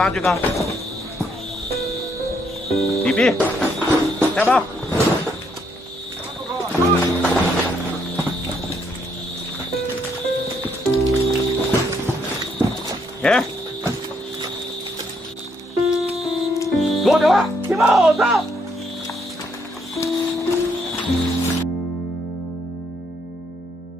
上去杠。李斌，下包。哎，左脚吧，起跑走。